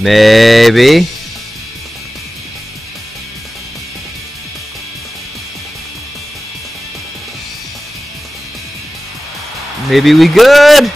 Maybe. Maybe we good.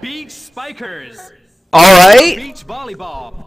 Beach Spikers. All right. Beach volleyball.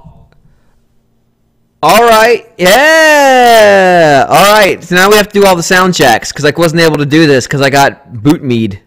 All right. Yeah. All right. So now we have to do all the sound checks because I wasn't able to do this because I got boot mead.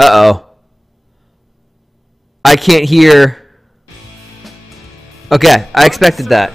Uh oh. I can't hear. Okay, I expected that.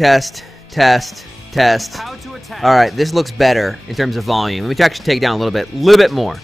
Test, test, test. How to attack. All right, this looks better in terms of volume. Let me actually take down a little bit, a little bit more.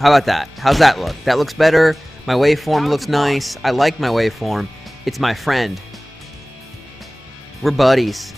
How about that? How's that look? That looks better. My waveform How looks nice. I like my waveform. It's my friend. We're buddies.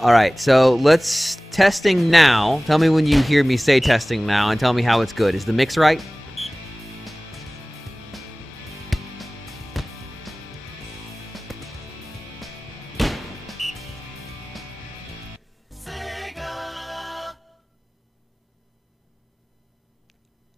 All right, so let's testing now. Tell me when you hear me say testing now and tell me how it's good. Is the mix right?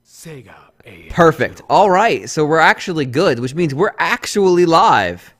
Sega. A. Perfect. All right. So we're actually good, which means we're actually live.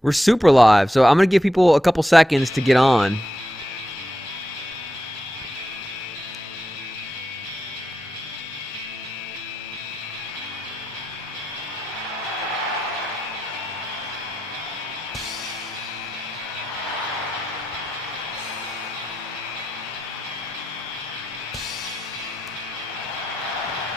We're super live. So I'm going to give people a couple seconds to get on.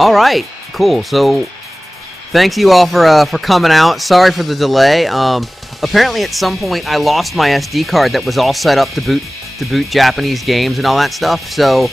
All right. Cool. So thanks you all for uh, for coming out. Sorry for the delay. Um, apparently at some point I lost my SD card that was all set up to boot to boot Japanese games and all that stuff. So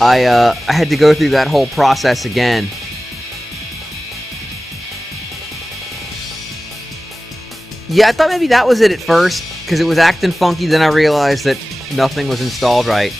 I uh, I had to go through that whole process again. Yeah, I thought maybe that was it at first because it was acting funky. Then I realized that nothing was installed right.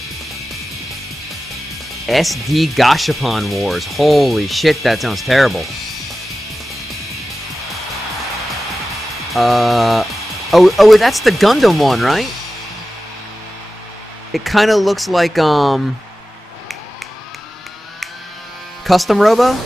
SD Gashapon Wars. Holy shit, that sounds terrible. Uh, oh, oh, that's the Gundam one, right? It kind of looks like um, Custom Robo,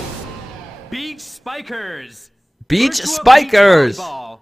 Beach Spikers. Beach Virtua Spikers. Beach volleyball.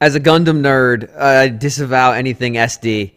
As a Gundam nerd, I disavow anything SD.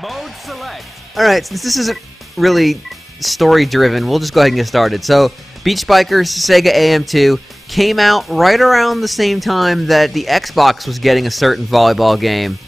Mode select. All right, since this isn't really story driven, we'll just go ahead and get started. So, Beach Spikers Sega AM2 came out right around the same time that the Xbox was getting a certain volleyball game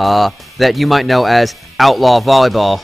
uh, that you might know as Outlaw Volleyball.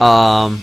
Um,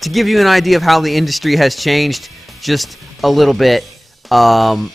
to give you an idea of how the industry has changed just a little bit, um,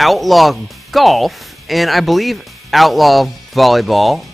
Outlaw Golf and I believe Outlaw Volleyball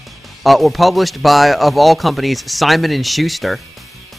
uh, were published by, of all companies, Simon and Schuster,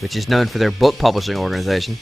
which is known for their book publishing organization,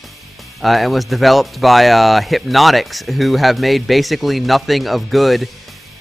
uh, and was developed by uh, Hypnotix, who have made basically nothing of good,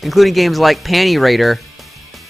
including games like Panty Raider,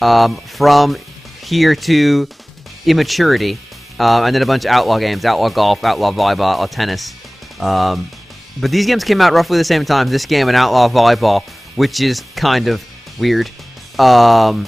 um, from here to Immaturity, uh, and then a bunch of Outlaw games, Outlaw Golf, Outlaw Volleyball, Outlaw Tennis. Um, but these games came out roughly the same time. This game and Outlaw Volleyball, which is kind of weird, um,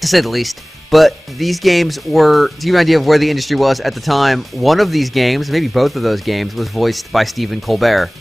to say the least. But these games were, to give you an idea of where the industry was at the time, one of these games, maybe both of those games, was voiced by Stephen Colbert,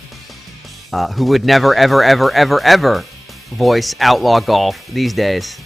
uh, who would never, ever, ever, ever, ever voice Outlaw Golf these days.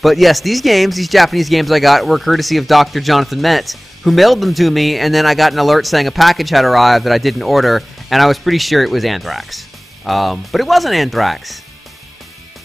But yes, these games, these Japanese games I got, were courtesy of Dr. Jonathan Metts, who mailed them to me, and then I got an alert saying a package had arrived that I didn't order, and I was pretty sure it was Anthrax. Um, but it wasn't Anthrax.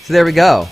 So there we go.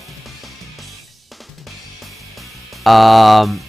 Um,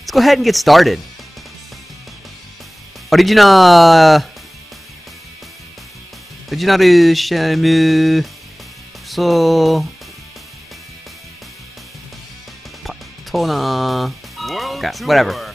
let's go ahead and get started. Original. Originaru Shamu. So. Patona. Okay, whatever.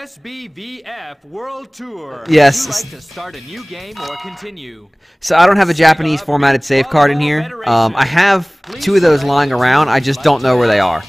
SBVF World Tour. Yes. Would you like to start a new game or continue? So I don't have a Japanese formatted save card in here. Um, I have two of those lying around. I just don't know where they are,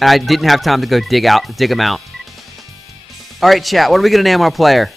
and I didn't have time to go dig out, dig them out. All right, chat. What are we gonna name our player?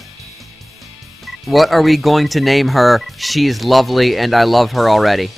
What are we going to name her? She's lovely, and I love her already.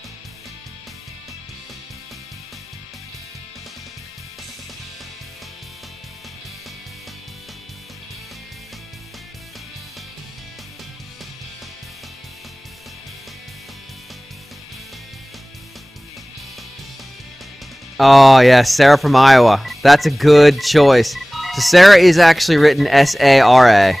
Oh yeah, Sarah from Iowa. That's a good choice. So Sarah is actually written S A R A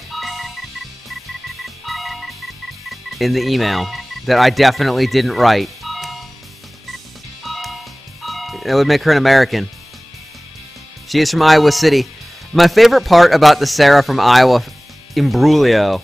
in the email that I definitely didn't write. That would make her an American. She is from Iowa City. My favorite part about the Sarah from Iowa imbroglio.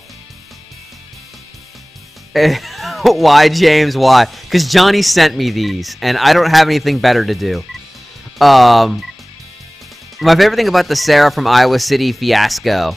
why, James? Why? Because Johnny sent me these, and I don't have anything better to do. Um, my favorite thing about the Sarah from Iowa City fiasco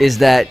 is that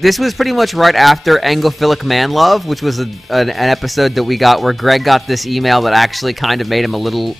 this was pretty much right after Anglophilic Man Love, which was a, an, an episode that we got where Greg got this email that actually kind of made him a little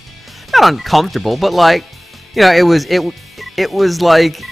not uncomfortable, but like you know, it was it it was like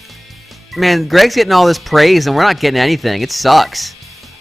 man, Greg's getting all this praise and we're not getting anything. It sucks.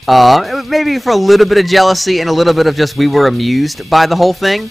Uh, maybe for a little bit of jealousy and a little bit of just we were amused by the whole thing.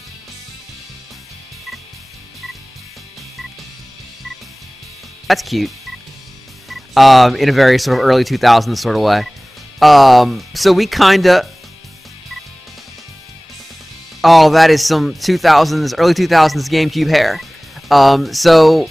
That's cute. Um, in a very sort of early 2000s sort of way. Um, so we kind of. Oh, that is some 2000s, early 2000s GameCube hair. Um, so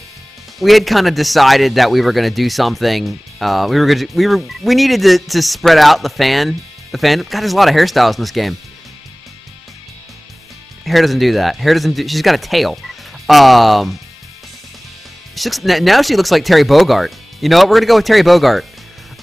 we had kind of decided that we were going to do something. Uh, we were going to, we were, we needed to, to spread out the fan, the fan. God, there's a lot of hairstyles in this game. Hair doesn't do that. Hair doesn't do. She's got a tail. Um, she looks now. She looks like Terry Bogard. You know what? We're gonna go with Terry Bogard.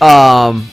Um,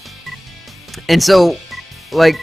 and so, like,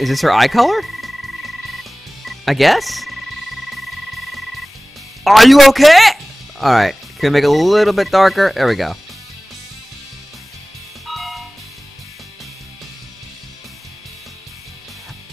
is this her eye color? I guess. Are you okay? All right. Can we make it a little bit darker? There we go.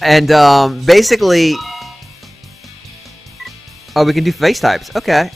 And um, basically, oh, we can do face types. Okay.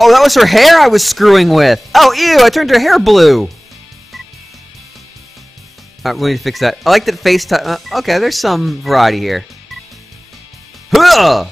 Oh, that was her hair I was screwing with. Oh, ew! I turned her hair blue. All right, we need to fix that. I like that face type. Uh, okay, there's some variety here. Huh!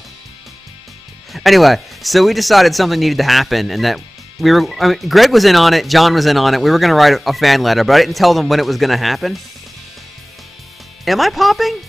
Anyway, so we decided something needed to happen, and that we were. I mean, Greg was in on it. John was in on it. We were going to write a, a fan letter, but I didn't tell them when it was going to happen. Am I popping?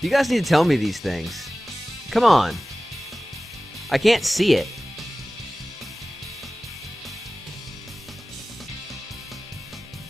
You guys need to tell me these things. Come on. I can't see it.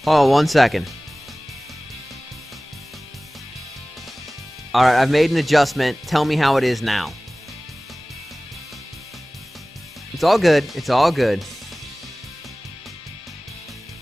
Hold on one second. Alright, I've made an adjustment. Tell me how it is now. It's all good. It's all good.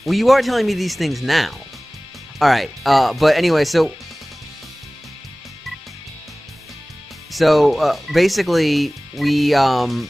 Well, you are telling me these things now. Alright, uh, but anyway, so So uh, basically, we um,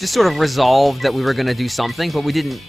just sort of resolved that we were going to do something, but we didn't.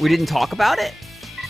We didn't talk about it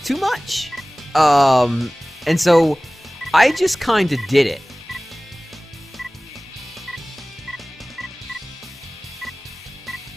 too much, um, and so I just kind of did it.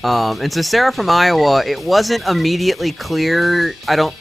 Um, and so Sarah from Iowa, it wasn't immediately clear. I don't.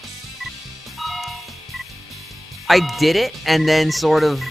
I did it, and then sort of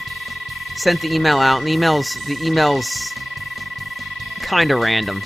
sent the email out, and the emails the emails kind of random.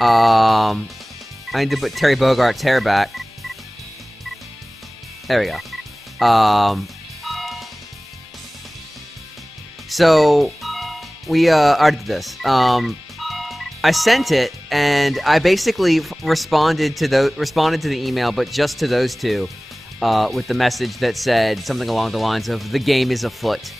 Um, I need to put Terry Bogard's hair back. There we go. Um, so we uh, already did this. Um, I sent it, and I basically responded to the responded to the email, but just to those two, uh, with the message that said something along the lines of "the game is afoot."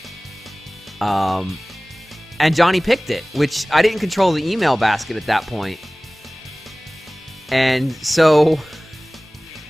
Um, and Johnny picked it, which I didn't control the email basket at that point. And so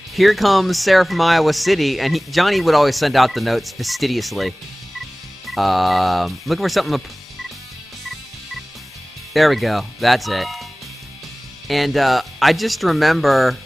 here comes Sarah from Iowa City, and he, Johnny would always send out the notes fastidiously. Um, looking for something. To, there we go. That's it. And uh, I just remember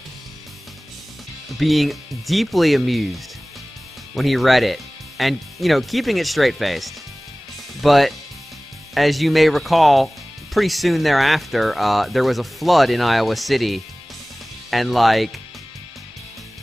being deeply amused when he read it, and you know, keeping it straight faced. But as you may recall, pretty soon thereafter, uh, there was a flood in Iowa City, and like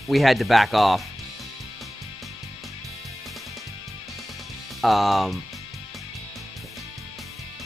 we had to back off. Um,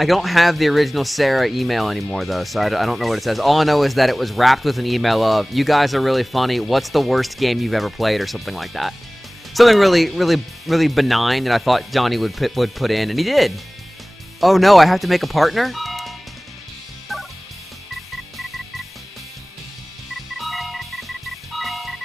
I don't have the original Sarah email anymore though, so I, don't know what it says. All I know is that it was wrapped with an email of "You guys are really funny. What's the worst game you've ever played?" or something like that. Something really, really, really benign that I thought Johnny would put, would put in, and he did. Oh no, I have to make a partner?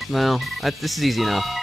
Well, this is easy enough.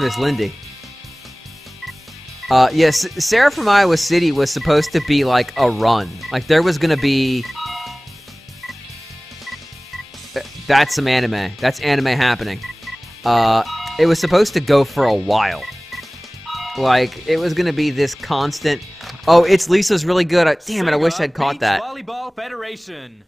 Miss Lindy. Uh, yes, Sarah from Iowa City was supposed to be like a run. Like there was gonna be. That's some anime. That's anime happening. Uh, it was supposed to go for a while. Like it was gonna be this constant. Oh, it's Lisa's really good. I, damn it! I wish I'd caught that. Volleyball Federation.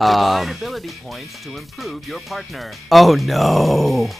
Um, ability points to improve your partner. Oh no!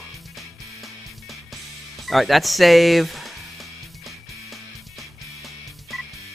All right, that's save.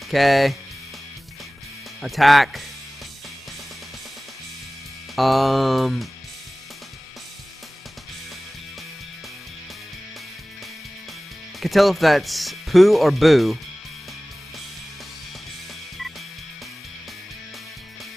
Okay. Attack. Um. Can tell if that's poo or boo.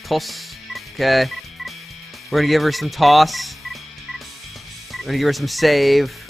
Toss. Okay. We're gonna give her some toss. We're gonna give her some save.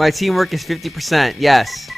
My teamwork is 50%. Yes.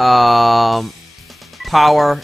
Um power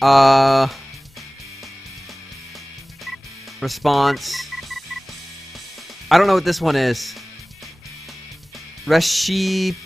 uh response I don't know what this one is. Reshi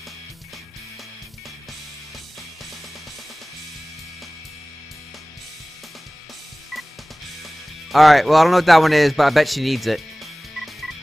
Alright, well I don't know what that one is, but I bet she needs it.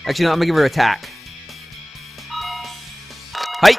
Actually no, I'm gonna give her attack. Hi!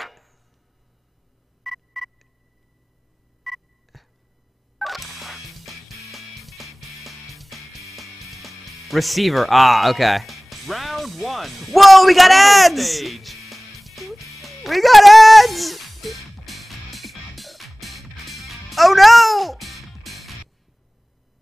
Receiver. Ah, okay. Round one. Whoa, we got ads! We got ads! Oh no!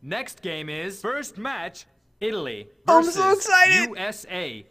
Next game is first match Italy I'm versus so excited. USA.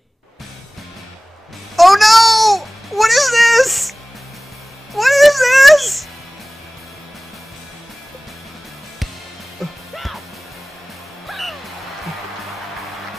Oh no! What is this? What is this?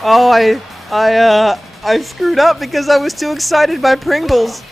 Oh, I, I, uh, I screwed up because I was too excited by Pringles.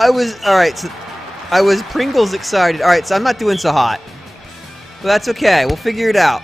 I was all right. So I was Pringles excited. All right, so I'm not doing so hot, but that's okay. We'll figure it out.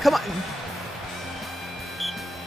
Come on.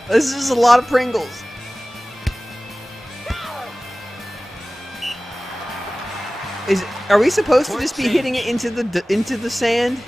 This is a lot of Pringles. Is are we supposed to just be hitting it into the into the sand?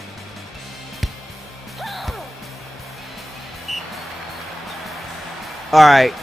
All right.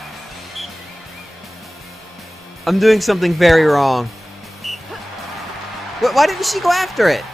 I'm doing something very wrong. Wh- Why didn't she go after it?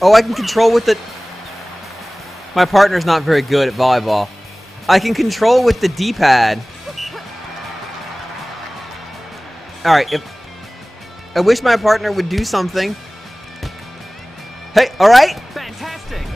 Oh, I can control with the... My partner's not very good at volleyball. I can control with the D-pad. Alright, if... I wish my partner would do something. Hey, alright? Fantastic.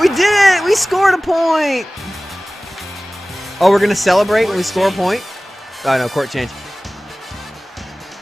We did it! We scored a point! Oh, we're gonna celebrate when we score a point? Oh no, court change.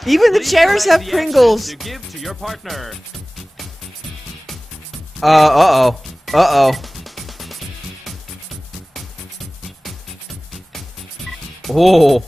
Even the Please chairs have the Pringles! To give to your partner. Uh, uh-oh. Uh-oh. Oh.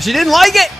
She didn't like it!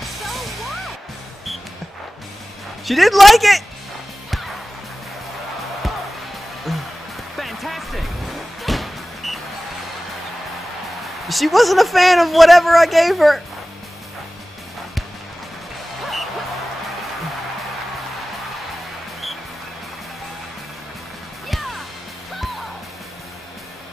She didn't like it! She wasn't a fan of whatever I gave her.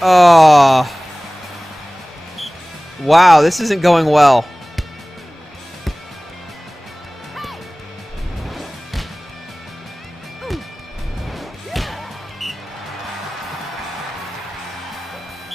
Oh. Wow, this isn't going well.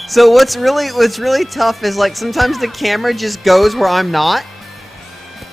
So what's really what's really tough is like sometimes the camera just goes where I'm not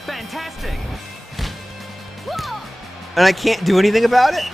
Fantastic. and I can't do anything about it.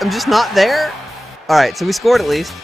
I'm just not there. All right, so we scored at least.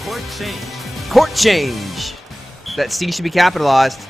Court change. Court change. That C should be capitalized.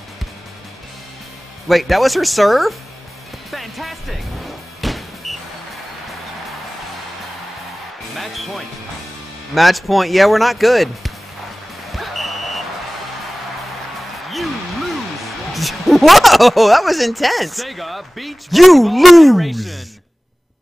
Wait, that was her serve? Fantastic. Match point. Match point. Yeah, we're not good. Whoa, that was intense. You lose.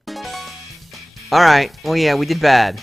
All right. Well, yeah, we did bad.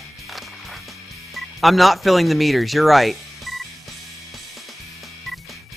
I'm not filling the meters. You're right.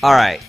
All right.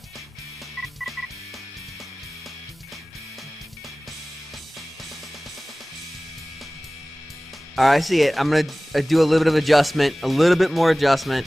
All right, I see it. I'm going to uh, do a little bit of adjustment, a little bit more adjustment.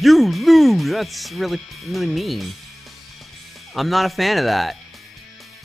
You lose. That's really, really mean. I'm not a fan of that.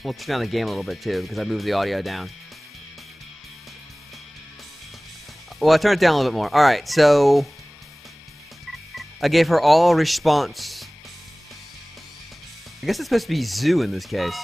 We'll turn down the game a little bit too because I moved the audio down. Well, I turned it down a little bit more. All right, so I gave her all response. I guess it's supposed to be zoo in this case.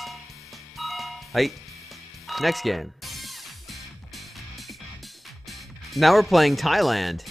Hey, next game. Now we're playing Thailand.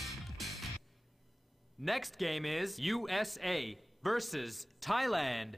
Next game is USA versus Thailand.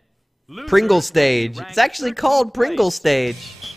Losers Pringle stage. It's actually called Pringle stage.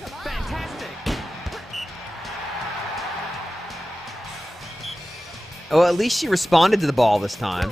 Fantastic. Oh, at least she responded to the ball this time.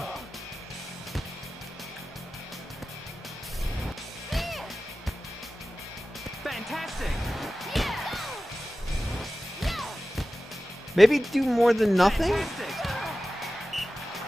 Maybe do more than nothing?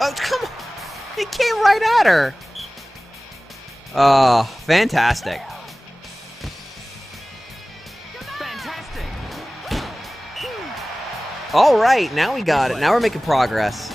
Oh, come on. It came right at her. Oh, fantastic. Fantastic. All right, now we got it. Now we're making progress.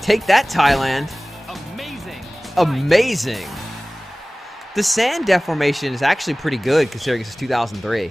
Take that, Thailand. Amazing. Amazing. The sand deformation is actually pretty good considering this is 2003.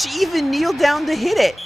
She even kneeled down to hit it.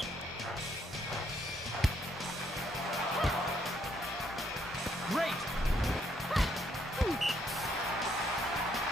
Great.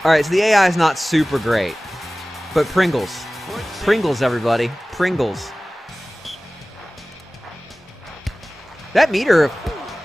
All right, so the AI is not super great, but Pringles, Pringles, everybody, Pringles. That meter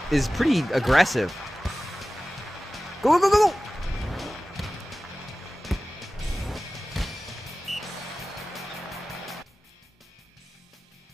is pretty aggressive. Go, go, go, go,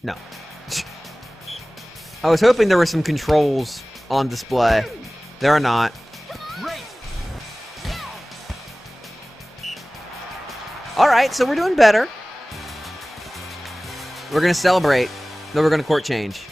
No. I was hoping there were some controls on display. There are not. All right, so we're doing better. We're gonna celebrate. Then we're gonna court change.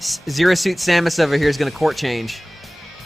S- Zero Suit Samus over here is going to court change.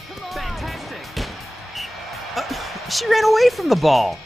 Fantastic. Uh, she ran away from the ball.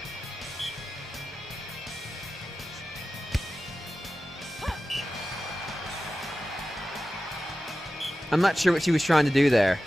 I'm not sure what she was trying to do there.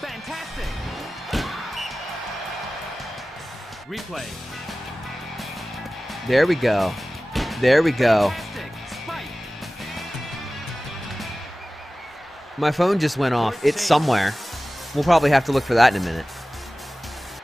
Fantastic. Replay. There we go. There we go. My phone just went off. It's somewhere. We'll probably have to look for that in a minute.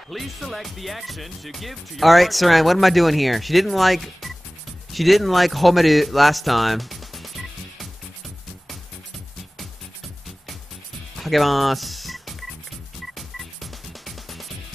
Please select the action to give to your All right. Saran, what am I doing here? She didn't like she didn't like Homeru last time. Hagemas.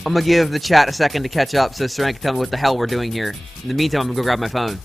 I'm gonna give the chat a second to catch up so Saran can tell me what the hell we're doing here. In the meantime, I'm gonna go grab my phone.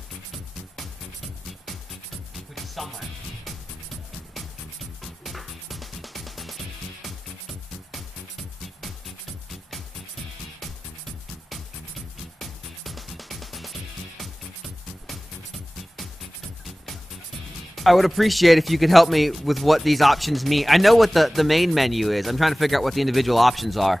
I would appreciate if you could help me with what these options mean. I know what the, the main menu is. I'm trying to figure out what the individual options are.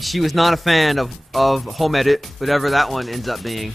She was not a fan of, of home edit, whatever that one ends up being.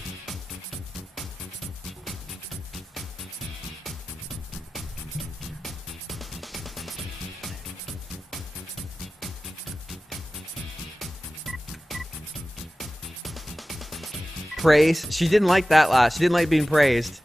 Praise. She didn't like that last. She didn't like being praised.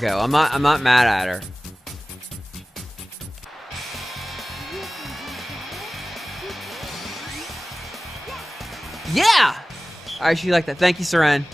Okay, well, I'm not. I'm not mad at her. Yeah. All right, she liked that. Thank you, Seren.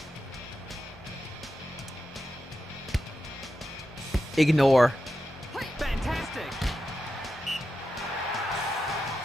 Ignore. Fantastic.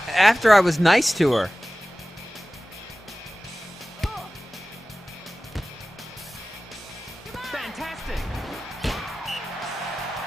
After I was nice to her.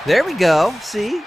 There we go. See?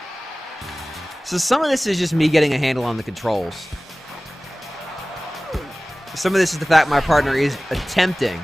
So some of this is just me getting a handle on the controls. Some of this is the fact my partner is attempting.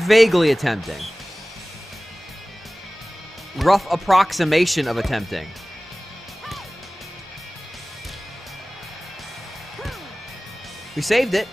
Vaguely attempting. Rough approximation of attempting. We saved it.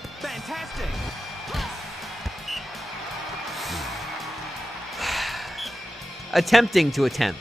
Attempting to attempt.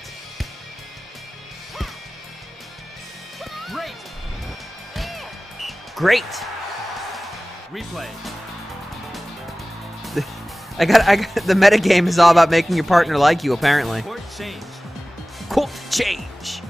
Great. Great. Replay. I got, I got the metagame is all about making your partner like you, apparently. Court change. Court change.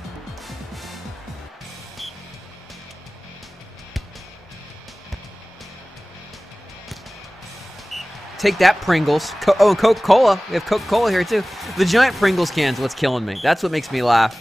Take that, Pringles. Co- oh, and Coca-Cola. We have Coca-Cola here, too. The giant Pringles can's what's killing me. That's what makes me laugh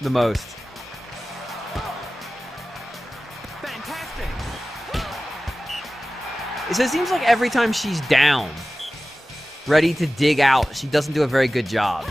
the most. Fantastic. So it seems like every time she's down, ready to dig out, she doesn't do a very good job.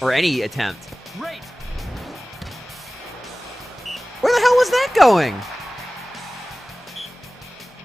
Or any attempt. Great. Where the hell was that going?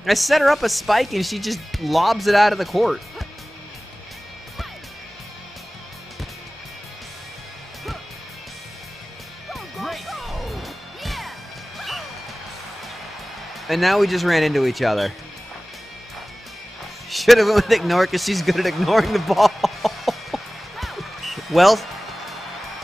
I set her up a spike and she just lobs it out of the court. And now we just ran into each other. Should have went with ignore because she's good at ignoring the ball. well,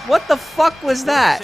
what the fuck was that?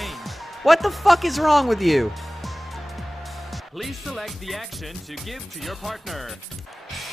What the fuck is wrong with you? Please select the action to give to your partner.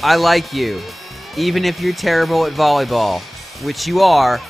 I like you. Even if you're terrible at volleyball, which you are.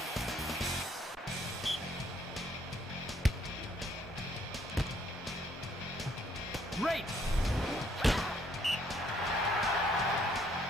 Great.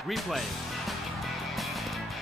Replay.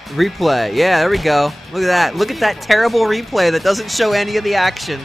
Replay. Yeah, there we go. Look at that. Look at that terrible replay that doesn't show any of the action.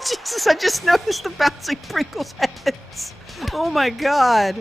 Jesus, I just noticed the bouncing Pringles heads. Oh my god.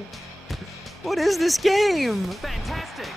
What is this game? Fantastic.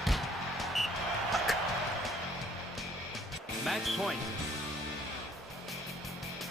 Match point.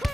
Go!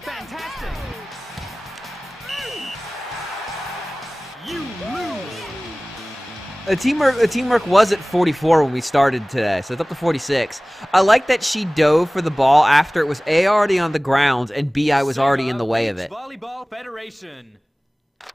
Fantastic. The teamwork, the teamwork was at 44 when we started today, so it's up to 46. I like that she dove for the ball after it was A already on the ground and B I was already in the way of it. Volleyball Federation.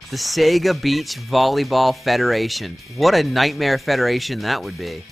The Sega Beach Volleyball Federation. What a nightmare federation that would be.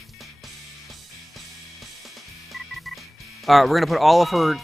All right, we're gonna put all of her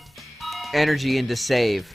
energy into save.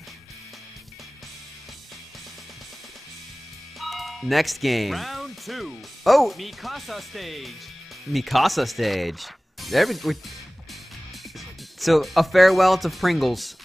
Next game. Round two. Oh, Mikasa stage. Mikasa stage. There we, we- so a farewell to Pringles.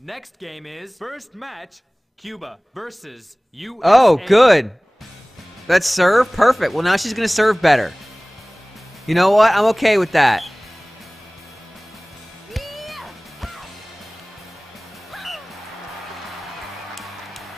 Next game is first match Cuba versus USA. Oh, good. That's serve perfect. Well, now she's gonna serve better. You know what? I'm okay with that.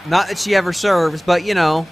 Not that she ever serves, but you know.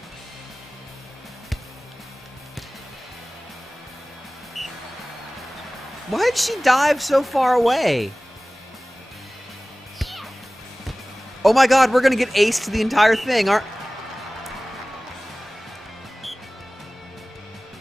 She dive so far away? Oh my god, we're gonna get aced to the entire thing, aren't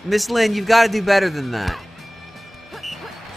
Miss Lynn, you've got to do better than that.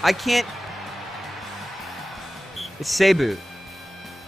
I can't. It's Cebu.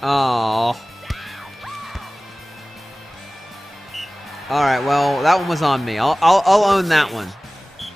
Oh. All right. Well, that one was on me. I'll I'll, I'll own that one.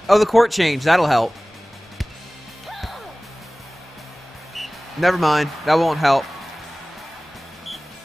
Oh, the court change. That'll help. Never mind. That won't help.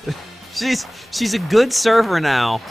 she's she's a good server now.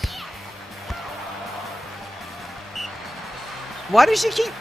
Why does she keep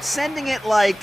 sending it like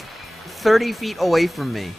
30 feet away from me?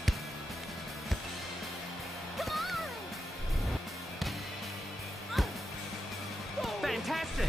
Fantastic.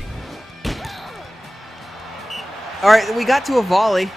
All right, we got to a volley.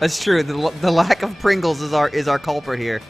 That's true. The, the lack of Pringles is our is our culprit here.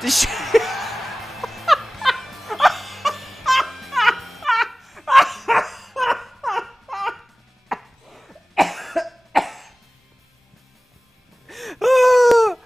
Did she- oh,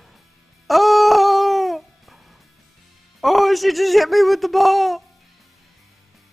oh, oh, she just hit me with the ball.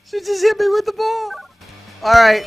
She just hit me with the ball. All right.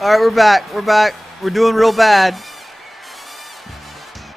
All right, we're back. We're back. We're doing real bad.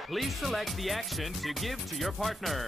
Please select the action to give to your partner.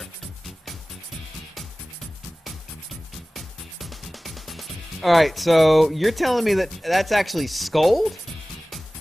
All right, so you're telling me that that's actually Scold?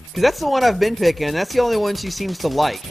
Because that's the one I've been picking. That's the only one she seems to like.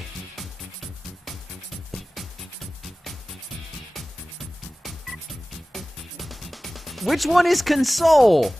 Which one is Console?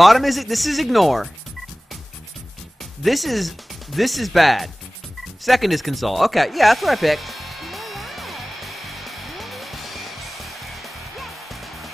Bottom is it? This is ignore. This is this is bad. Second is console. Okay, yeah, that's what I picked.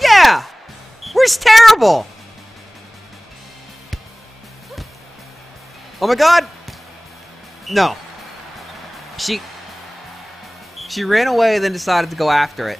Yeah, where's terrible? Oh my god! No. She she ran away, and then decided to go after it.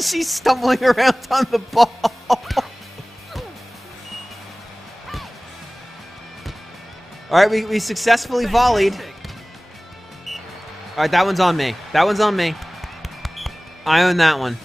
I like that she's stumbling around on the ball. All right, we, we successfully volleyed. All right, that one's on me. That one's on me. I own that one.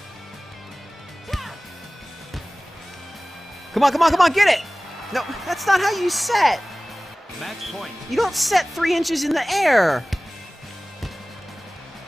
Come on, come on, come on, get it! No, that's not how you set. Match point. You don't set three inches in the air.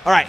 All right.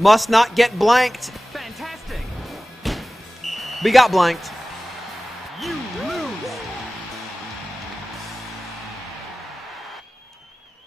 Must not get blanked. Fantastic. We got blanked. You lose.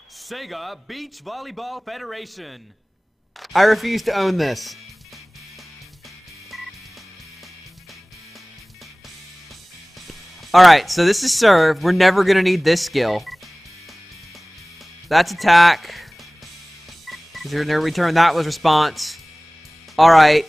Sega Beach Volleyball Federation. I refuse to own this. All right, so this is serve. We're never going to need this skill. That's attack. Return, return. That was response. All right.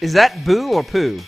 Is that boo or poo?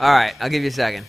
All right, I'll give you a second.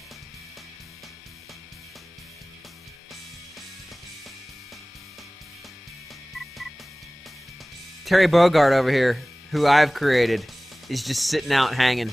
Terry Bogard over here, who I've created, is just sitting out hanging.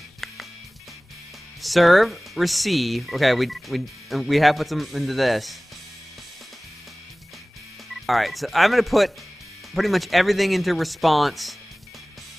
Serve, receive. Okay, we we we have put some into this. All right, so I'm gonna put pretty much everything into response,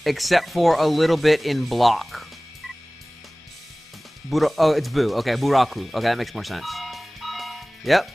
except for a little bit in block. Bura- oh, it's Boo. Okay, Buraku. Okay, that makes more sense. Yep.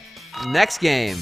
Next game.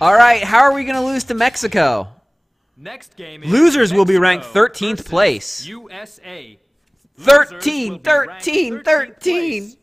All right, how are we going to lose to Mexico? Next game is Losers will be ranked 13th place. USA. 13, Losers will be ranked 13, 13th 13.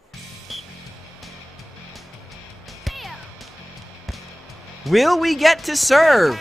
Will we get to serve?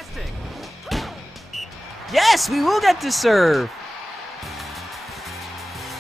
Yes, we will get to serve.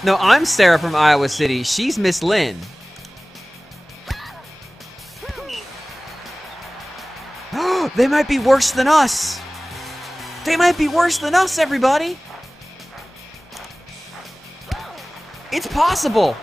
No, I'm Sarah from Iowa City. She's Miss Lynn. they might be worse than us. They might be worse than us, everybody. It's possible.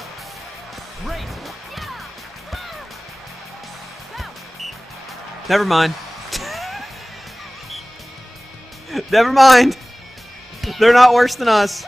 Never mind. Never mind. They're not worse than us.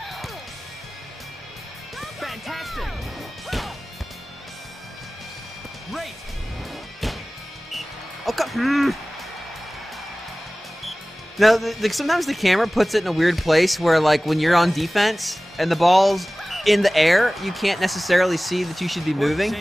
Okay. Hmm. Now, the, the, sometimes the camera puts it in a weird place where, like, when you're on defense and the ball's in the air, you can't necessarily see that you should be moving.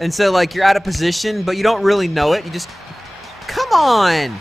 And so, like, you're out of position, but you don't really know it. You just. Come on!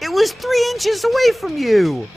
It was three inches away from you!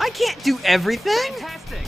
I can't do everything! Fantastic.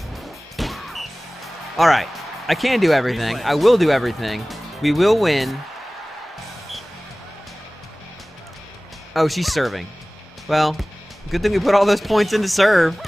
Alright. I can do everything. I will do everything. We will win. Oh, she's serving. Well, good thing we put all those points into serve.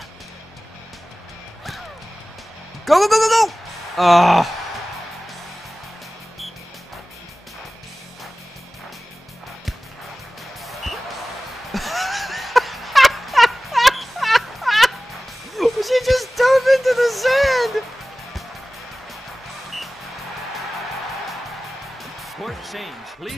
Go, go, go, go, go! Oh.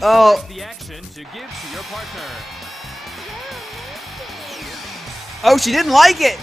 Oh. the action to give to your partner. Oh, she didn't like it.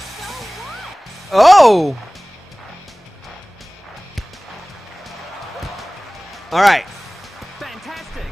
Oh. All right. Fantastic.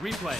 Replay.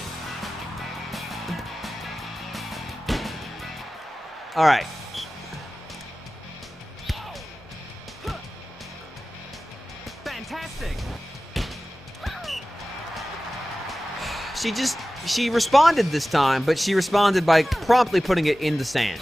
All right. Fantastic. She just she responded this time, but she responded by promptly putting it in the sand.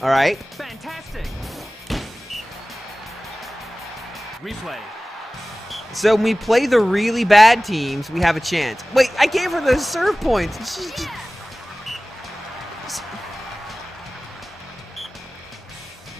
All right. Fantastic. Replay. So when we play the really bad teams, we have a chance. Wait, I gave her those serve points. Just...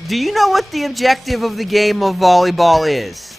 Do you know what the objective of the game of volleyball is?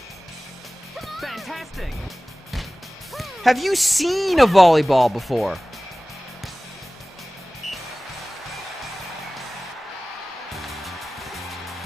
Have you seen a volleyball before?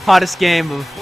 Hottest game of.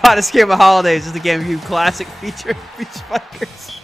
Hottest game of holidays is the GameCube Classic featuring Beach. Fantastic.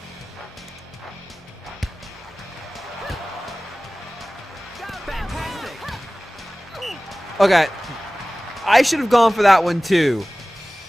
Okay, I should have gone for that one too,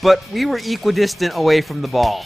but we were equidistant away from the ball.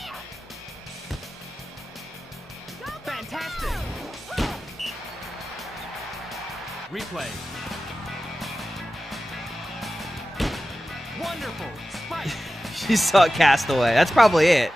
She saw Castaway. That's probably it.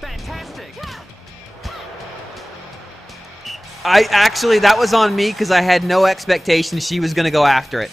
Fantastic. I actually that was on me because I had no expectation she was gonna go after it.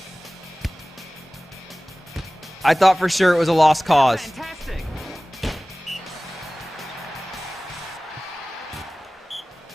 I thought for sure it was a lost cause. Fantastic.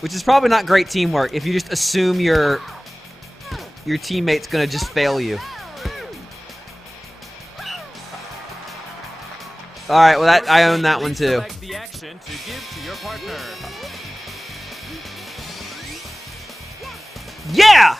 Which is probably not great teamwork if you just assume your your teammate's gonna just fail you. All right, well that I own that one too. the action to give to your partner. Yeah.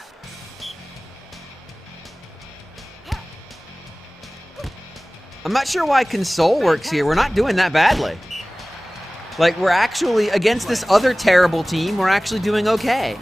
I'm not sure why console works here. We're not doing that badly. Like we're actually against this other terrible team. We're actually doing okay.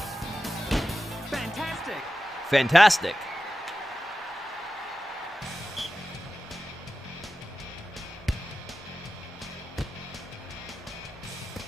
Fantastic.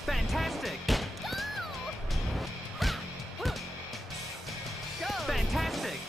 Fantastic. Fantastic. Fantastic.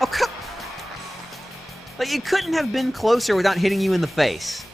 Oh, come. Like, it couldn't have been closer without hitting you in the face.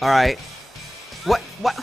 All right. What? What?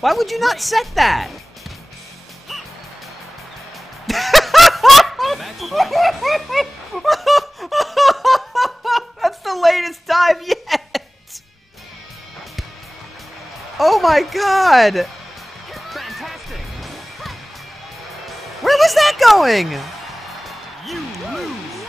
Why would you not set that? That's the latest dive yet. Oh my god. Fantastic. Where was that going? You lose.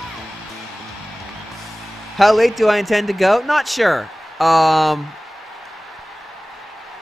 How late do I intend to go? Not sure. Um,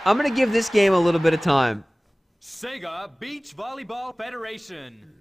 I'm gonna give this game a little bit of time. Sega Beach Volleyball Federation.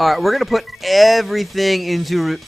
All right, we're gonna put everything into re-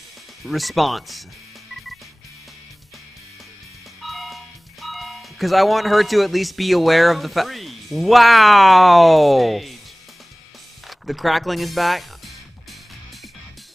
response because I want her to at least be aware of the fact. Wow, the crackling is back.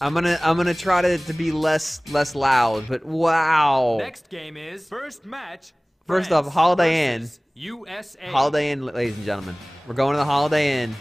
I'm gonna I'm gonna try to, to be less less loud, but wow. Next game is first match. First off, Holiday Inn. USA. Holiday Inn, ladies and gentlemen. We're going to the Holiday Inn.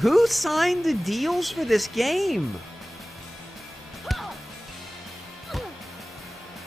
Who signed the deals for this game?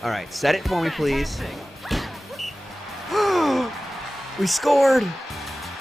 All right, set it for me, please. We scored!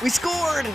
We scored!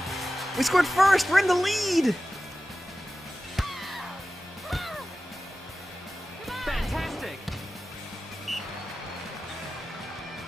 We scored first! We're in the lead! Fantastic.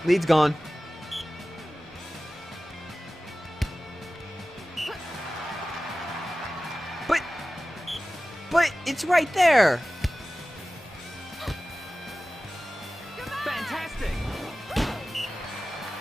Lead's gone. But it's right there. Fantastic.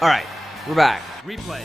All right, we're back. Replay.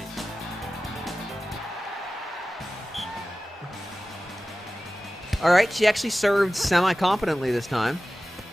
All right, she actually served semi-competently this time.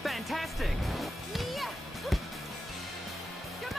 Fantastic.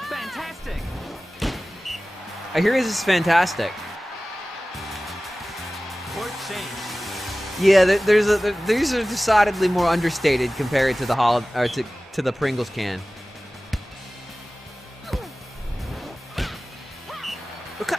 Fantastic. I hear this is fantastic. Yeah, there's a there, these are decidedly more understated compared to the hol- or to to the Pringles can. Okay.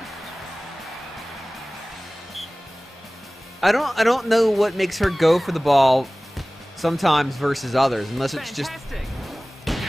I don't I don't know what makes her go for the ball sometimes versus others, unless it's just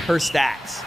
her stats.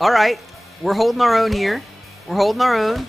All right, we're holding our own here. We're holding our own.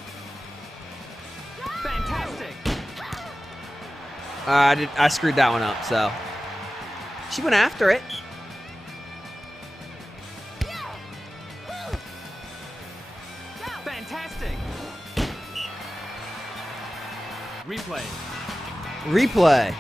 Uh, I did. I screwed that one up. So she went after it. Fantastic. Replay. Replay.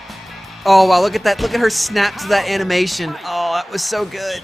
Oh wow! Look at that! Look at her snap to that animation. Oh, that was so good.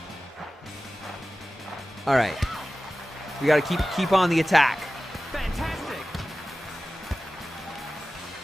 All right. We got to keep keep on the attack. Fantastic.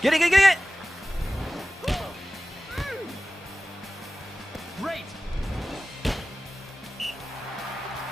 Get it, get it, get it!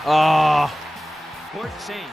Oh, Court change.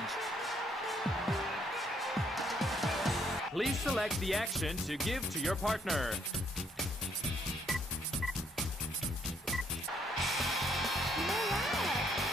Please select the action to give to your partner.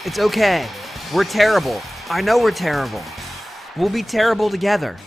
it's okay. We're terrible. I know we're terrible. We'll be terrible together.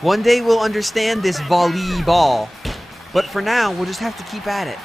One day we'll understand this volleyball. But for now, we'll just have to keep at it.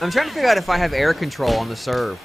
I'm trying to figure out if I have air control on the serve.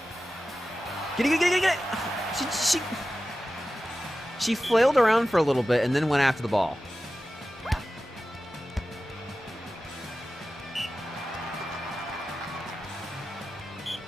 Get it, get it, get it, get it! She, she, she flailed around for a little bit and then went after the ball.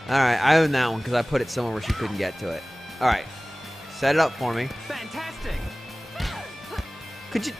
Alright, I own that one because I put it somewhere where she couldn't get to it. Alright. Set it up for me. Fantastic. Could you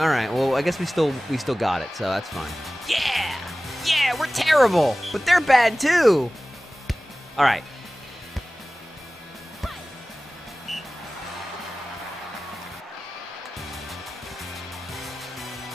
Alright, well I guess we still we still got it, so that's fine. Yeah! Yeah, we're terrible! But they're bad too! Alright.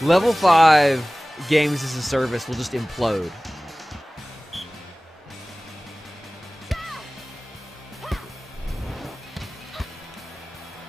Level 5 games as a service will just implode.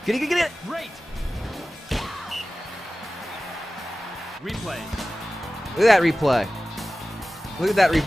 Get it, get it, get it! Great. Replay. Look at that replay. Look at that re.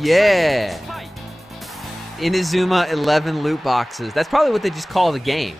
Yeah. Inazuma 11 loot boxes. That's probably what they just call the game.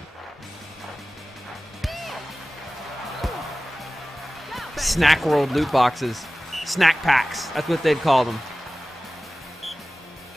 Snack World loot boxes. Snack packs. That's what they'd call them.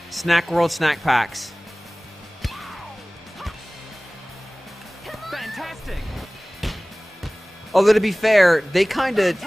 Snack World snack packs. Fantastic. Although to be fair, they kind of.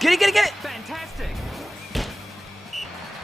Get it, get it, get it. Fantastic.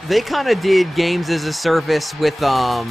They kind of did games as a service with um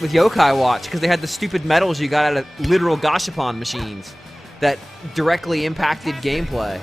with Yokai Watch because they had the stupid medals you got out of literal Gashapon machines that directly impacted gameplay.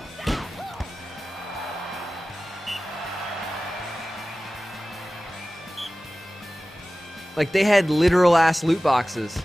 Like they had literal ass loot boxes.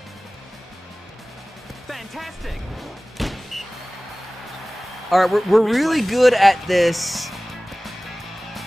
All right, we're, we're really good at this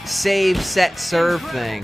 save, set, serve thing.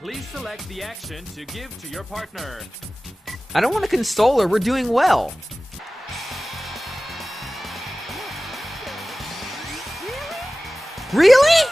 Please select the action to give to your partner. I don't want to console her. We're doing well. Really?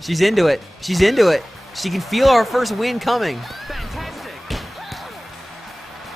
She's into it. She's into it. She can feel our first win coming. Fantastic.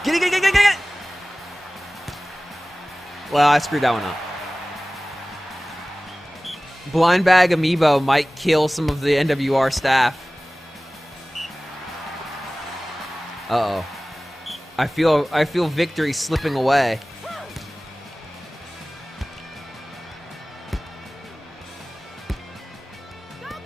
Get it, get it, get it, get it. Well, I screwed that one up. Blind Bag Amiibo might kill some of the NWR staff. Uh oh. I feel I feel victory slipping away.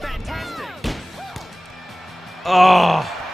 Fantastic. Oh.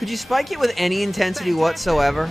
Could you spike it with any intensity whatsoever?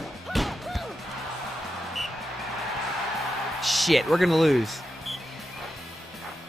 Shit, we're gonna lose.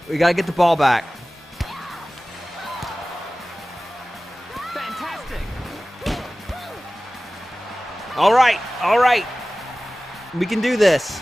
We gotta get the ball back. Fantastic. All right, all right. We can do this.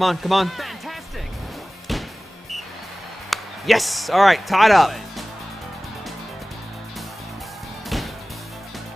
Come on, come on. Fantastic. Yes. All right, tied up.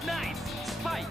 Nice. Spike.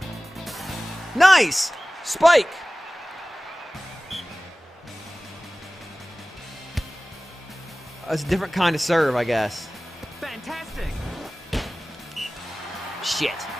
Nice. Spike. That's a different kind of serve, I guess. Fantastic. Shit.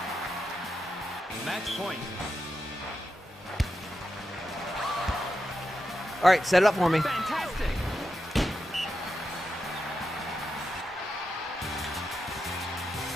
All right, set it up for me. Fantastic.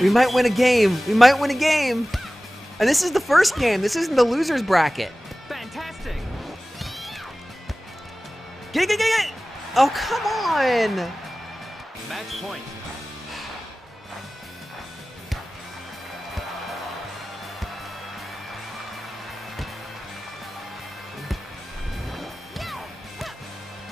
We might win a game. We might win a game. And this is the first game. This isn't the losers bracket. Fantastic. Get it, get it, get it. Oh, come on. Match point.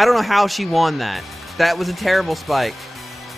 I don't know how she won that. That was a terrible spike.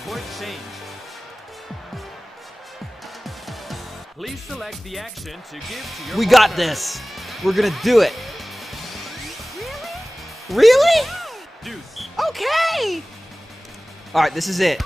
Point change. Please select the action to give to your We got partner. this. We're gonna do it. Really? Deuce. Okay. All right, this is it.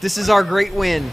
This is our great win.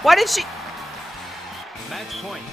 Why did she? Match point.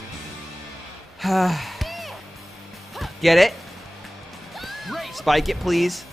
Get it? Spike it, please.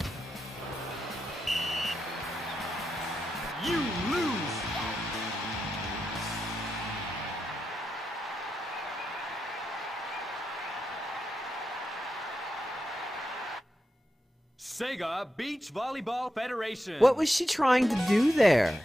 You lose. Sega Beach Volleyball Federation. What was she trying to do there?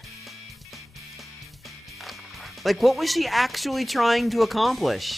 Like, what was she actually trying to accomplish?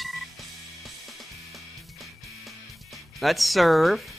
Let's serve.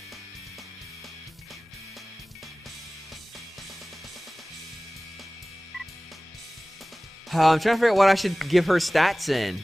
Uh, I'm trying to figure out what I should give her stats in.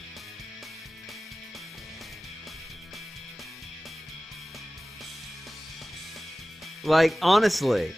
Like, honestly,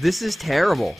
this is terrible.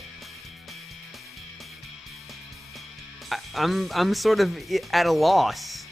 I, I'm I'm sort of at a loss.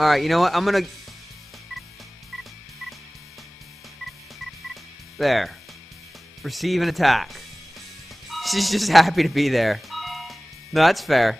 All right, you know what? I'm gonna. There. Receive an attack. She's just happy to be there. No, that's fair.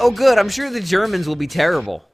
Oh, good. I'm sure the Germans will be terrible.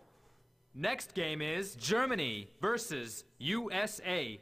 Next game is Germany versus USA.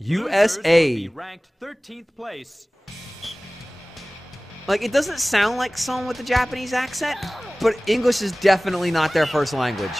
USA. ranked 13th place. Like, it doesn't sound like someone with a Japanese accent, but English is definitely not their first language.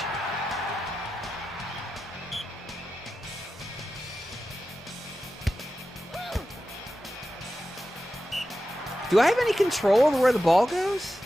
Do I have any control over where the ball goes?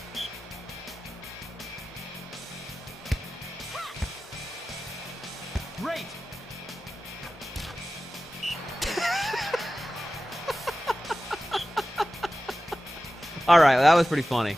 Great. All right, well, that was pretty funny.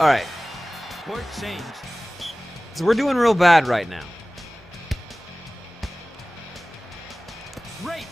All right, Court change. So we're doing real bad right now. Great.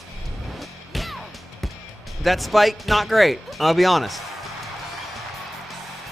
That spike, not great. I'll be honest.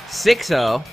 6 0.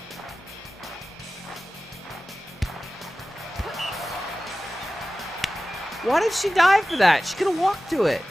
Why did she dive for that? She could have walked to it.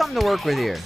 Something to work with here.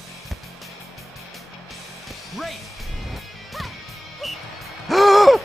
Great.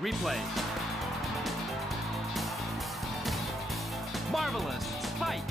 Replay. Marvelous. Spike.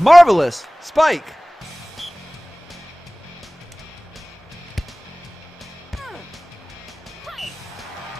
Marvelous spike.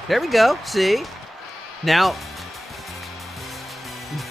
There we go. See? Now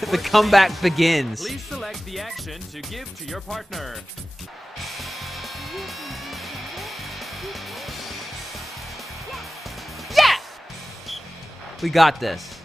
the comeback begins. The action to give to your partner. Yeah! We got this.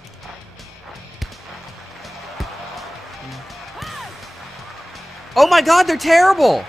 Oh my god, they're terrible!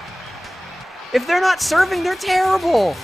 If they're not serving, they're terrible!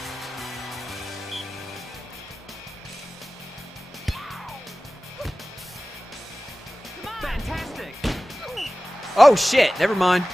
Oh shit, never mind.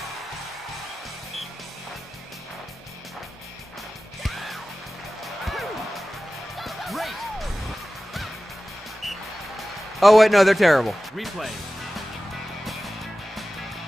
Oh wait, no, they're terrible. Replay.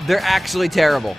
They're actually terrible.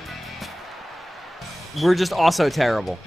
We're just also terrible.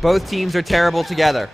Both teams are terrible together.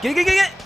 Get it, get it, get it!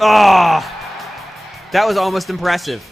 Ah! That was almost impressive.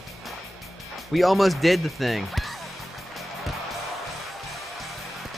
We almost did the thing.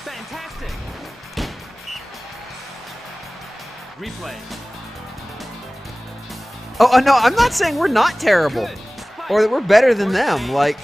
Fantastic. Replay. Oh, oh, no, I'm not saying we're not terrible. Or that we're better than them. Like,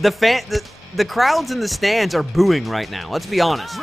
the fan, the, the crowds in the stands are booing right now. Let's be honest.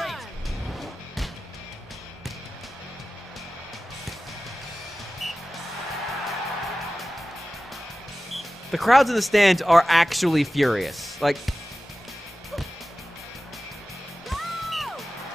The crowds in the stands are actually furious. Like,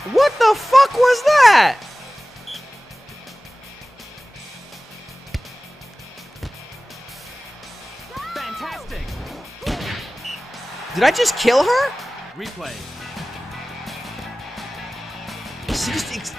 what the fuck was that? Fantastic. Did I just kill her? Replay. She just ex-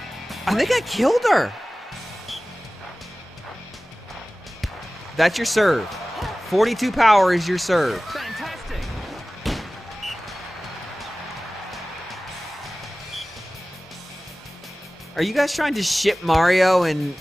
I think I killed her. That's your serve. 42 power is your serve. Fantastic. Are you guys trying to ship Mario and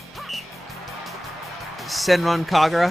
Senran Kagura?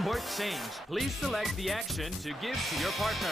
Please select the action to give to your partner.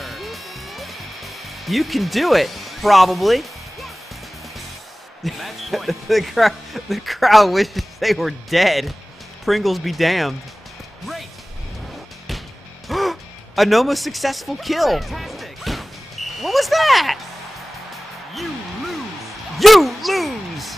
You can do it, probably. The crowd, the crowd wishes they were dead. Pringles be damned. A Noma successful kill. Fantastic. What was that? You lose. You lose.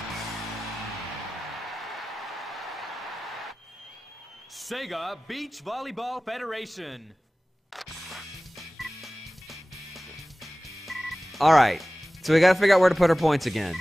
Sega Beach Volleyball Federation. All right. So we got to figure out where to put our points again.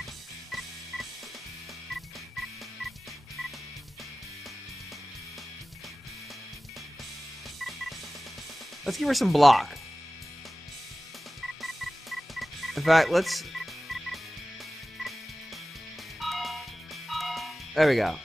Let's give her some block. In fact, let's. There we go.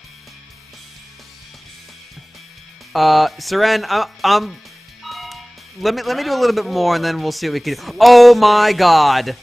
Uh, Seren, I, I'm. Let me let me do a little bit more, and then we'll see what we can. do. Oh my God!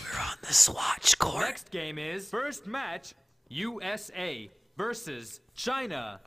We're on the Swatch court. Next game is first match USA versus China.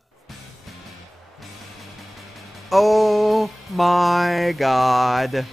Oh my God!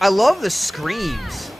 I love the screams.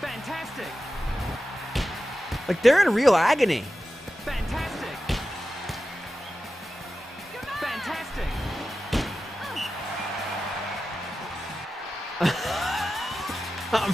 Fantastic. Like they're in real agony.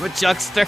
A chuckster.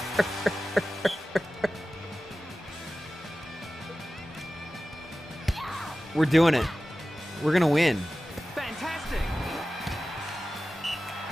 We're doing it. We're gonna win. Fantastic.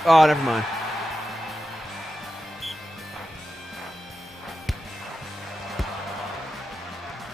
Oh, never mind.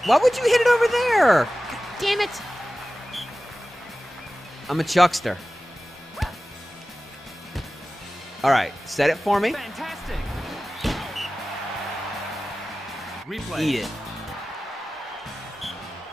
Why would you hit it over there? God damn it. I'm a chuckster. All right, set it for me. Fantastic. Replay. Eat it.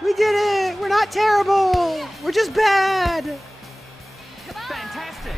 We did it. We're not terrible. We're just bad. Fantastic.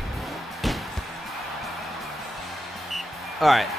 All right.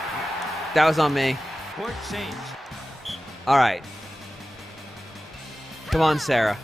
That was on me. Court change. All right. Come on, Sarah.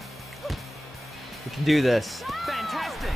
We can do this. Fantastic.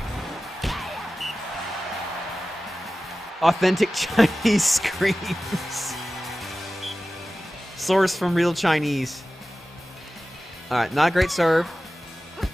Authentic Chinese screams. Source from real Chinese. All right, not a great serve.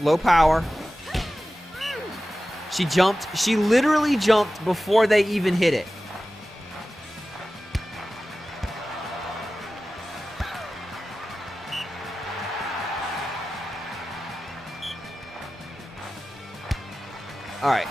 Low power. She jumped. She literally jumped before they even hit it. All right.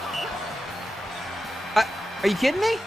Uh, are you kidding me?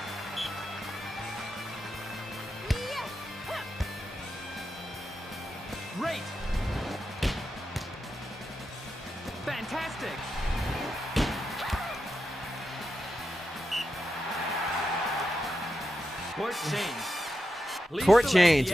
Court change.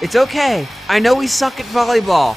It's okay. I know we suck at volleyball.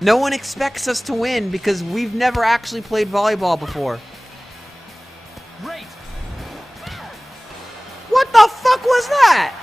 No one expects us to win because we've never actually played volleyball before. What the fuck was that?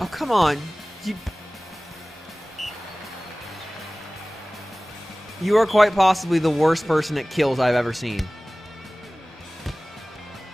Oh, come on. You are quite possibly the worst person at kills I've ever seen.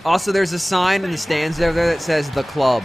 Also, there's a sign in the stands over there that says the club.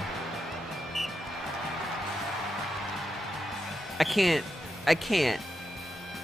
I can't. I can't.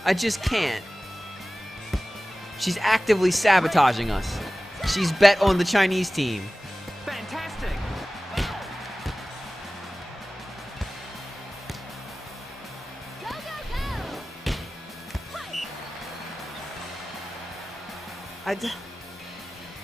I just can't. She's actively sabotaging us. She's bet on the Chinese team.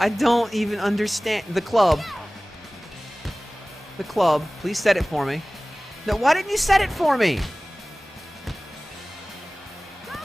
I don't even understand the club. The club, please set it for me. No, why didn't you set it for me?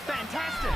Fantastic.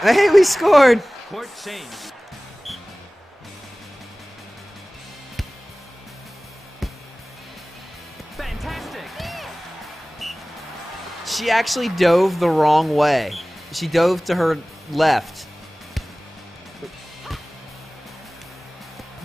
Hey, we scored. Court change. Fantastic. She actually dove the wrong way. She dove to her left.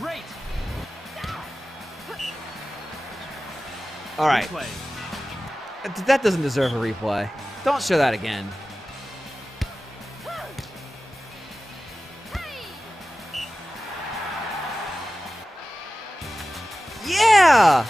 Great. All right, Play. that doesn't deserve a replay. Don't show that again. Yeah!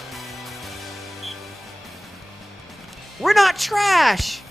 We're not trash!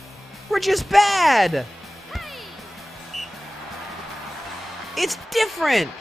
We're just bad! It's different!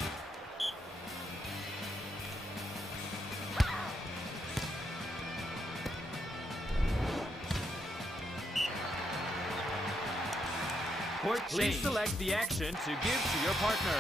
Court change. Please select the action to give to your partner.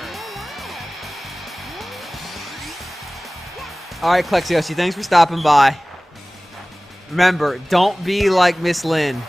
Alright, Klexiosi, thanks for stopping by. Remember, don't be like Miss Lynn.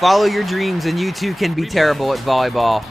Follow your dreams, and you too can be terrible at volleyball.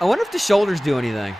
I wonder if the shoulders do anything.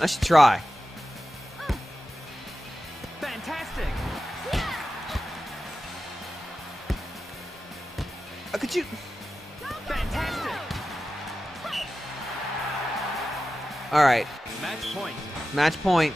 I should try. Fantastic. Uh, could you? Fantastic. All right, Match point. match point.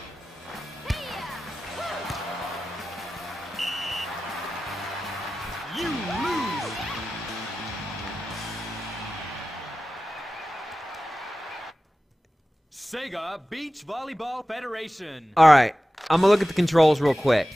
Beach Volleyball Federation. All right, I'm gonna look at the controls real quick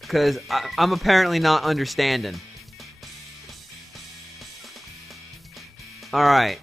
because I'm apparently not understanding. All right.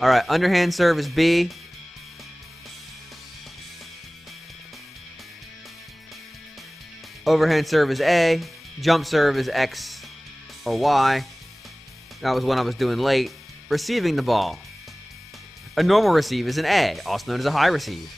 All right, underhand serve is B. Overhand serve is A. Jump serve is X or Y. That was when I was doing late. Receiving the ball. A normal receive is an A, also known as a high receive.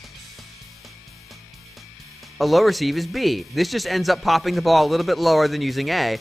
A low receive is B. This just ends up popping the ball a little bit lower than using A.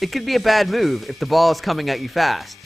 It could be a bad move if the ball is coming at you fast.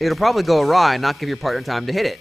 It'll probably go awry and not give your partner time to hit it.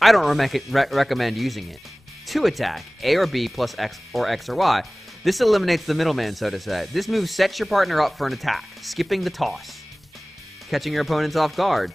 I don't re- recommend using it. To attack, A or B plus X or X or Y. This eliminates the middleman, so to say. This move sets your partner up for an attack, skipping the toss, catching your opponents off guard,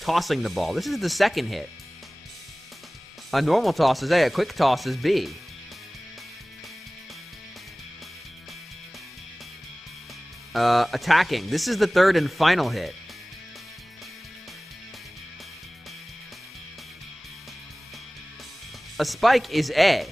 tossing the ball. This is the second hit. A normal toss is A, a quick toss is B. Uh, attacking. This is the third and final hit. A spike is A.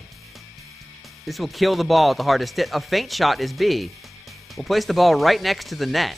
This will kill the ball at the hardest hit. A feint shot is B. We'll place the ball right next to the net.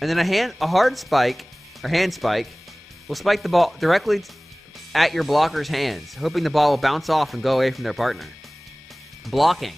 And then a hand, a hard spike, or hand spike, will spike the ball directly at your blocker's hands, hoping the ball will bounce off and go away from their partner. Blocking.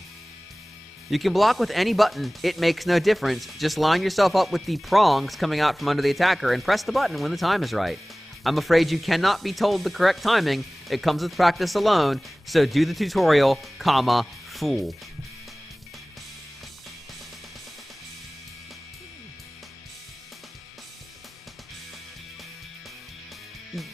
You can block with any button, it makes no difference. Just line yourself up with the prongs coming out from under the attacker and press the button when the time is right. I'm afraid you cannot be told the correct timing. It comes with practice alone, so do the tutorial, comma, fool.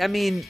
I mean,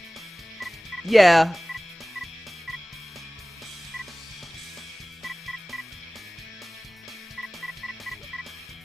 yeah.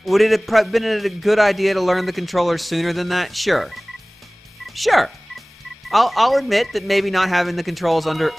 Would it have been a good idea to learn the controller sooner than that? Sure. Sure. I'll, I'll admit that maybe not having the controls under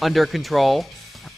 under control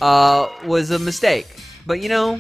uh, was a mistake. But you know,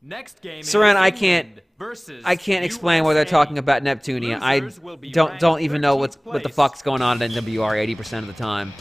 Next game Saran, I can't- versus I can't explain why they're talking about Neptunia. I Losers be don't don't even know 13th what's what the fuck's going on at NWR 80% of the time.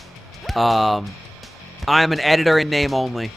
Um, I'm an editor in name only.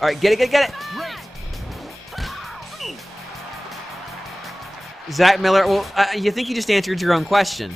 All right, get it, get it, get it. Zach Miller. Well, uh, you think you just answered your own question?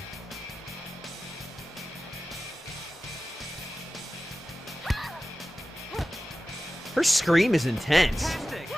Her scream is intense. Fantastic.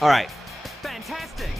All right, Fantastic.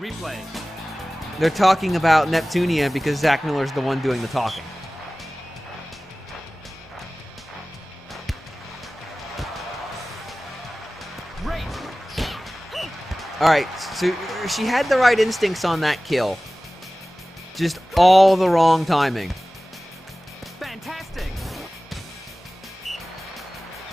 Replay. they're talking about Neptunia because Zach Miller's the one doing the talking. All right, so she had the right instincts on that kill. Just all the wrong timing. Fantastic.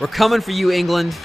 We're coming for you, England.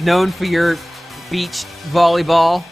Known for your beach volleyball.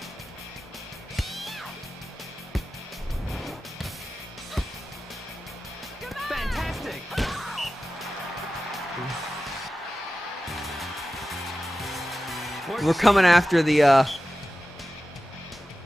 We're coming after the uh,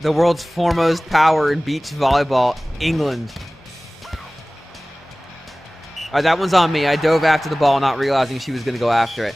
the world's foremost power in beach volleyball, England. All right, that one's on me. I dove after the ball, not realizing she was going to go after it.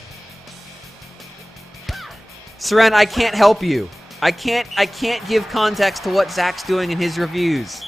Seren, I can't help you. I can't. I can't give context to what Zach's doing in his reviews.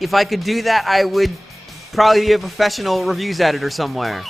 If I could do that, I would probably be a professional reviews editor somewhere.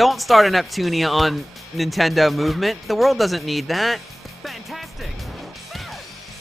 Don't start an Neptunia on Nintendo Movement. The world doesn't need that. Fantastic.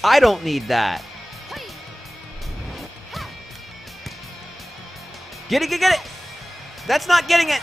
I don't need that. Get it, get, it, get it. That's not getting it.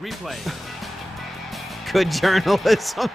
Great. Replay. Good journalism.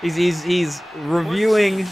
He's he's he's reviewing.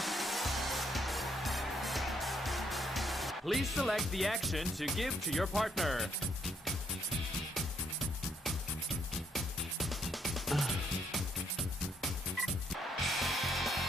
Please select the action to give to your partner.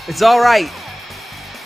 It's all right.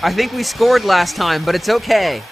I think we scored last time, but it's okay.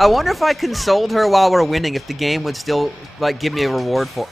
I wonder if I consoled her while we're winning, if the game would still like give me a reward for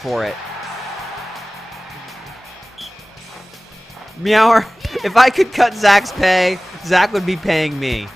for it. Meower, if I could cut Zach's pay, Zach would be paying me.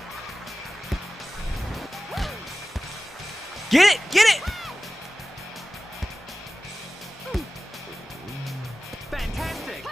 Get it, get it. Fantastic.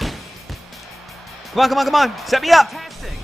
Come on, come on, come on. Set me up. Fantastic.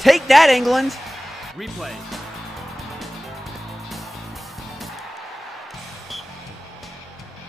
Take that, England. Replay.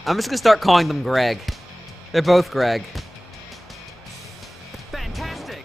I'm just gonna start calling them Greg. They're both Greg. Fantastic.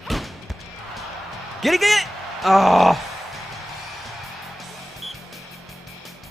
Get it, get it! Oh.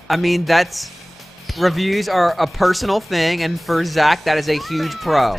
I mean, that's. Reviews are a personal thing, and for Zach, that is a huge pro.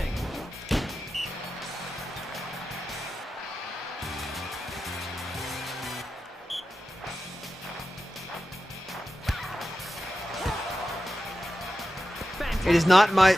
It is not my.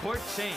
Court change.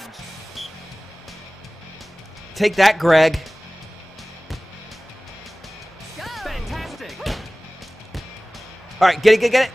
Take that, Greg. Go. Fantastic. All right, get it, get it, get it.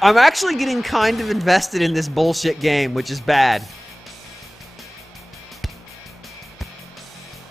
I'm actually getting kind of invested in this bullshit game, which is bad.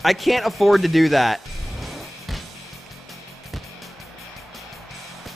I can't afford to do that.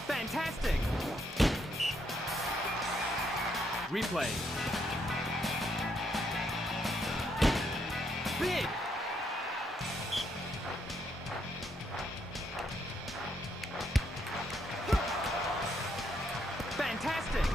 Fantastic. Replay. Big. Fantastic.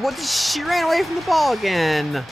What? She ran away from the ball again.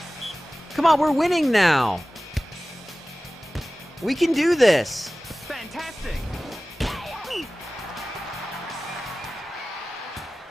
Come on, we're winning now. We can do this. Fantastic.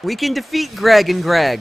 We can defeat Greg and Greg.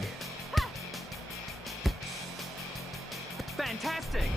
Fantastic.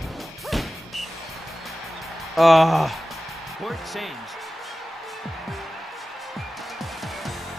Ah. Ugh. Court change.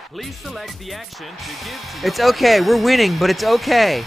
Please select the action to give to It's okay. We're winning, but it's okay.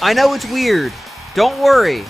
I know it's weird. Don't worry.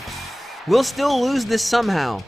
We'll still lose this somehow.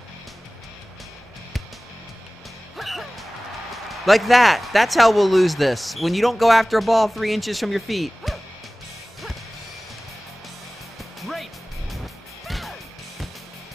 Like that. That's how we'll lose this. When you don't go after a ball three inches from your feet.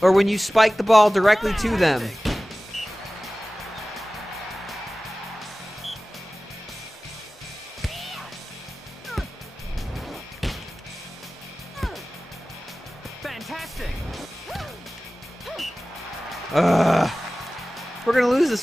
Or when you spike the ball directly to them.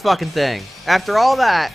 Fucking thing. After all that,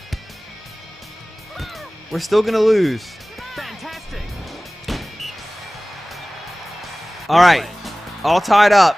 we're still gonna lose. Fantastic. All right. All tied up.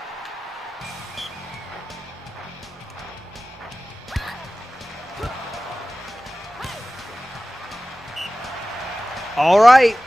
All right.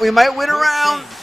We might win a round.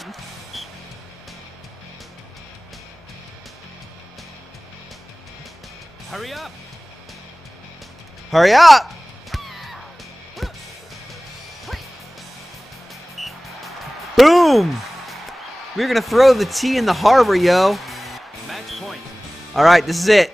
Hurry up. Boom. We're going to throw the T in the harbor, yo. Match point. All right, this is it.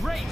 Great.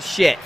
Shit.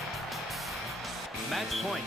Match point.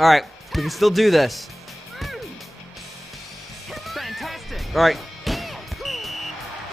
All right, we can still do this. Fantastic. All right.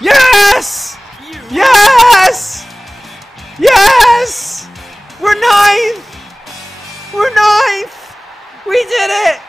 Yes! Yes! Yes! We're ninth! We're ninth! We did it!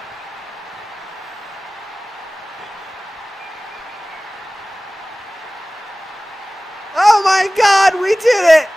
Oh my god, we did it!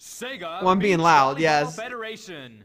Sega. Well, I'm being loud, Volleyball yes. Federation.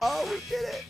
Oh, we did it!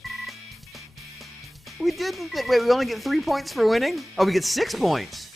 We did the thing. Wait, we only get three points for winning? Oh, we get six points.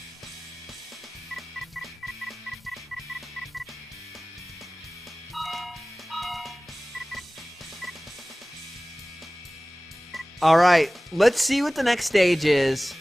All right, let's see what the next stage is.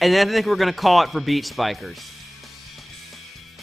And then I think we're going to call it for Beach Spikers.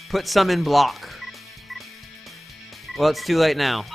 Put some in block. Well, it's too late now.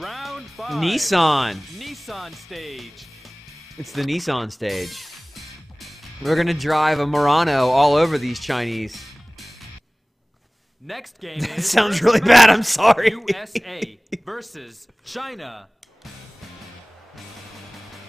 Round five. Nissan. Nissan stage. It's the Nissan stage. We're gonna drive a Murano all over these Chinese. Next game That is. sounds really bad, I'm sorry. USA versus China.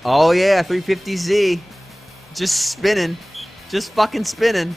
Oh yeah, 350Z. Just spinning. Just fucking spinning.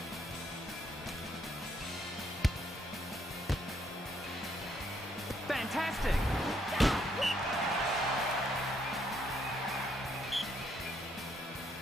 Fantastic.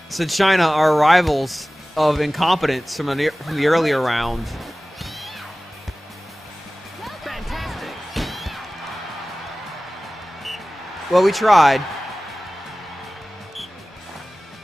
So China are rivals of incompetence from, an, from the earlier round. Well, we tried.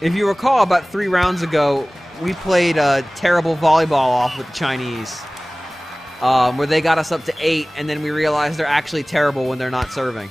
If you recall, about three rounds ago, we played a terrible volleyball off with the Chinese, um, where they got us up to eight, and then we realized they're actually terrible when they're not serving.